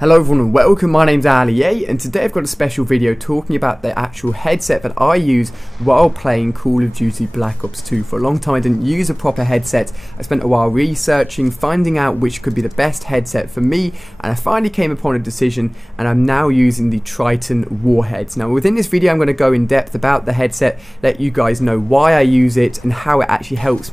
Hello everyone and welcome, my name's Ali A and today I've got a special video talking about the actual headset that I use while playing Call of Duty Black Ops 2. For a long time I didn't use a proper headset, I spent a while researching, finding out which could be the best headset for me and I finally came upon a decision and I'm now using the Tritton Warheads. Now within this video I'm going to go in depth about the headset, let you guys know why I use it and how it actually helps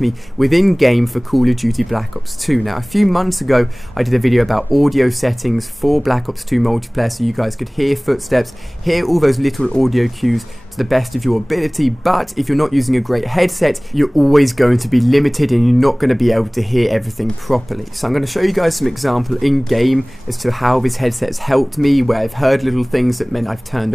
me within game for Call of Duty Black Ops 2. Now a few months ago I did a video about audio settings for for Black Ops 2 multiplayer so you guys could hear footsteps, hear all those little audio cues to the best of your ability but if you're not using a great headset you're always going to be limited and you're not going to be able to hear everything properly. So I'm going to show you guys some example in game as to how this headset has helped me where I've heard little things that meant I've turned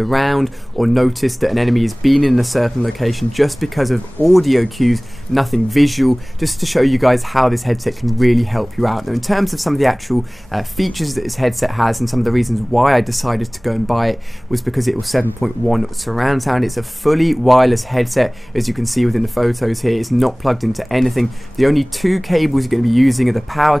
around or noticed that an enemy has been in a certain location just because of audio cues nothing visual, just to show you guys how this headset can really help you out. Now in terms of some of the actual uh, features that this headset has and some of the reasons why I decided to go and buy it was because it was 7.1 surround sound. It's a fully wireless headset as you can see within the photos here. It's not plugged into anything. The only two cables you're going to be using are the power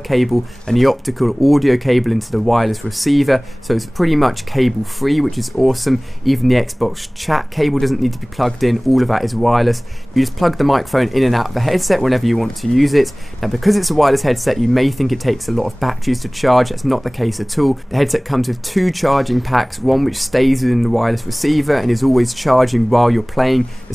cable and the optical audio cable into the wireless receiver. So it's pretty much cable free which is awesome. Even the Xbox chat cable doesn't need to be plugged in. All of that is wireless. You just plug the microphone in and out of the headset whenever you want to use it. Now because it's a wireless headset you may think it takes a lot of batteries to charge, that's not the case at all. The headset comes with two charging packs, one which stays within the wireless receiver and is always charging while you're playing, the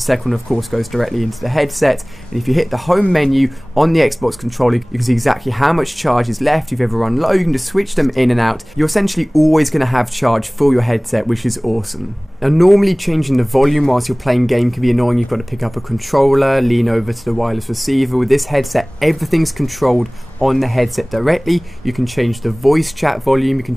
second one of course goes directly into the headset and if you hit the home menu on the Xbox controller you can see exactly how much charge is left, if you've ever run low you can just switch them in and out. You're essentially always going to have charge for your headset which is awesome. Now normally changing the volume whilst you're playing game can be annoying, you've got to pick up a controller, lean over to the wireless receiver. With this headset everything's controlled on the headset directly. You can change the voice chat volume, you can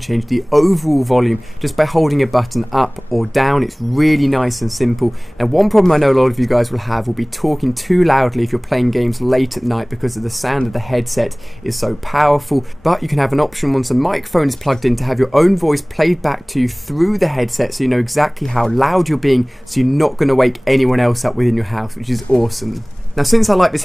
change the overall volume just by holding a button up or down. It's really nice and simple. Now one problem I know a lot of you guys will have will be talking too loudly if you're playing games late at night because of the sound of the headset is so powerful. But you can have an option once a microphone is plugged in to have your own voice played back to you through the headset so you know exactly how loud you're being so you're not going to wake anyone else up within your house which is awesome. Now since I like this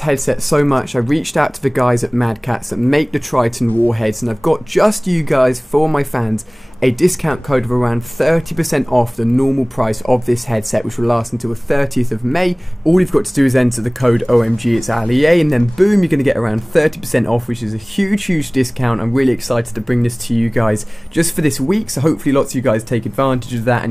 headset so much, I reached out to the guys at Mad Catz that make the Tritton Warheads and I've got just you guys, for my fans, a discount code of around 30% off the normal price of this headset which will last until the 30th of May. All you've got to do is enter the code OMG it's Ali and then boom you're going to get around 30% off which is a huge huge discount. I'm really excited to bring this to you guys just for this week so hopefully lots of you guys take advantage of that and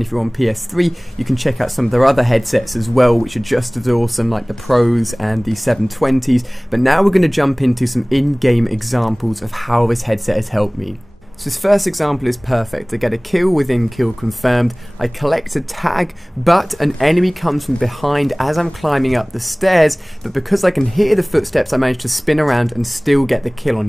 if you're on PS3 you can check out some of their other headsets as well which are just as awesome like the Pros and the 720s but now we're going to jump into some in-game examples of how this headset has helped me. So this first example is perfect. I get a kill within kill confirmed. I collect a tag, but an enemy comes from behind as I'm climbing up the stairs. But because I can hear the footsteps, I manage to spin around and still get the kill on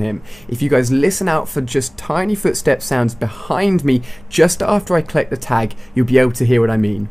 him. If you guys listen out for just tiny footstep sounds behind me, just after I collect the tag, you'll be able to hear what I mean.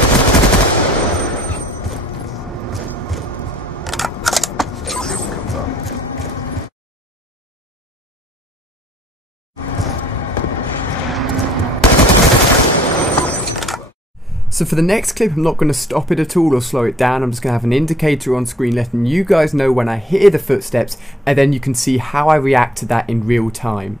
So for the next clip, I'm not going to stop it at all or slow it down. I'm just going to have an indicator on screen letting you guys know when I hear the footsteps and then you can see how I react to that in real time.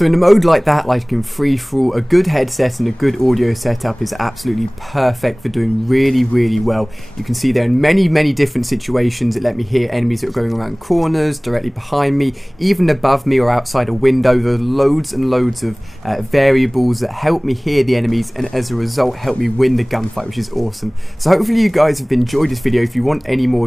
So in a mode like that, like in free for a good headset and a good audio setup is absolutely perfect for doing really, really well. You can see there in many, many different situations it let me hear enemies that are going around corners, directly behind me, even above me or outside a window. There are loads and loads of uh, variables that help me hear the enemies and as a result help me win the gunfight, which is awesome. So hopefully you guys have enjoyed this video. If you want any more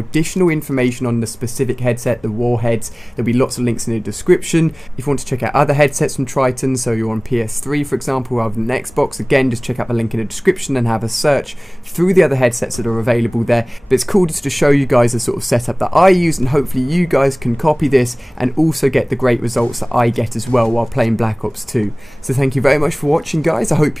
additional information on the specific headset, the Warheads, there'll be lots of links in the description. If you want to check out other headsets from Tritton, so you're on PS3 for example rather than Xbox, again just check out the link in the description and have a search through the other headsets that are available there. But it's cool just to show you guys the sort of setup that I use and hopefully you guys can copy this and also get the great results that I get as well while playing Black Ops 2. So thank you very much for watching guys, I hope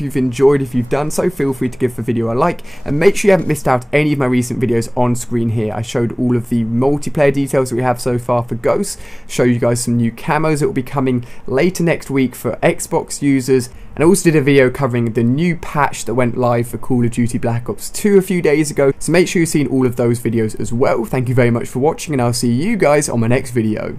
you've enjoyed. If you've done so, feel free to give the video a like and make sure you haven't missed out any of my recent videos on screen here. I showed all of the multiplayer details that we have so far for Ghosts, show you guys some new camos that will be coming later next week for Xbox users and I also did a video covering the new patch that went live for Call of Duty Black Ops 2 a few days ago, so make sure you've seen all of those videos as well. Thank you very much for watching and I'll see you guys on my next video.